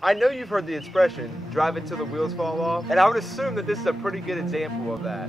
I know you've heard the expression, drive it till the wheels fall off, and I would assume that this is a pretty good example of that.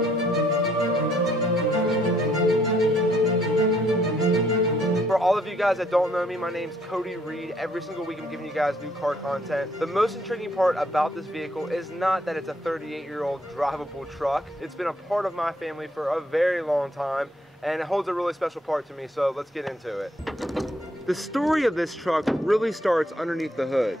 You guys that don't know me, my name's Cody Reed. Every single week I'm giving you guys new car content. The most intriguing part about this vehicle is not that it's a 38 year old drivable truck. It's been a part of my family for a very long time and it holds a really special part to me, so let's get into it. The story of this truck really starts underneath the hood.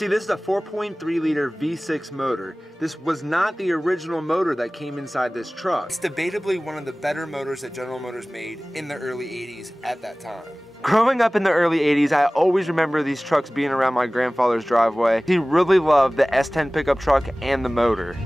See, this is a 4.3 liter V6 motor. This was not the original motor that came inside this truck. It's debatably one of the better motors that General Motors made in the early 80s at that time. Growing up in the early 80s, I always remember these trucks being around my grandfather's driveway. He really loved the S10 pickup truck and the motor.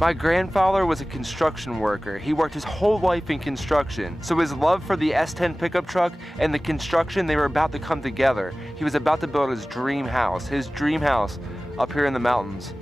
My grandfather was a construction worker. He worked his whole life in construction. So his love for the S10 pickup truck and the construction, they were about to come together. He was about to build his dream house, his dream house up here in the mountains.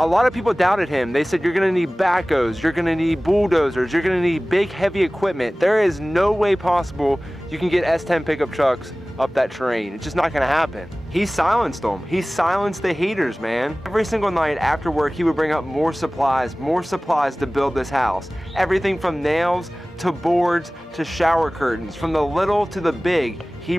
A lot of people doubted him. They said, you're gonna need backhoes, you're gonna need bulldozers, you're gonna need big heavy equipment. There is no way possible you can get S10 pickup trucks up that terrain. It's just not gonna happen. He silenced them. He silenced the haters, man. Every single night after work, he would bring up more supplies, more supplies to build this house. Everything from nails to boards to shower curtains, from the little to the big, he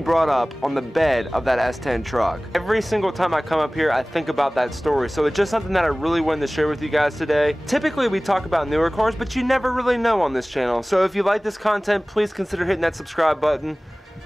brought up on the bed of that S10 truck. Every single time I come up here, I think about that story. So it's just something that I really wanted to share with you guys today. Typically, we talk about newer cars, but you never really know on this channel. So if you like this content, please consider hitting that subscribe button.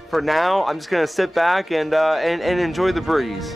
For now, I'm just gonna sit back and, uh, and, and enjoy the breeze.